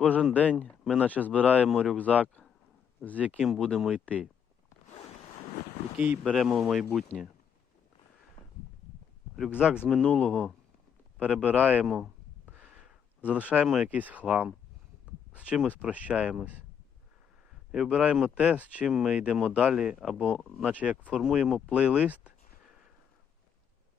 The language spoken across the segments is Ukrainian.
Кожен день ми наче збираємо рюкзак, з яким будемо йти, який беремо в майбутнє. Рюкзак з минулого перебираємо, залишаємо якийсь хлам, з чимось прощаємось. І обираємо те, з чим ми йдемо далі, або наче як формуємо плейлист,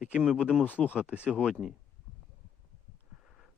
який ми будемо слухати сьогодні.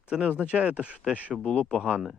Це не означає те, що було погане.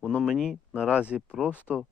Воно мені наразі просто.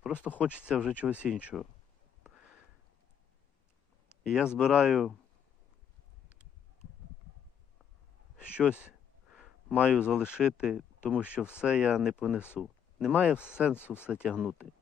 Просто хочеться вже чогось іншого. І я збираю щось маю залишити, тому що все я не понесу. Немає сенсу все тягнути.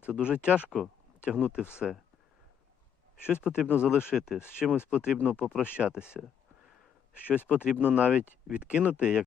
Це дуже тяжко тягнути все. Щось потрібно залишити, з чимось потрібно попрощатися. Щось потрібно навіть відкинути, як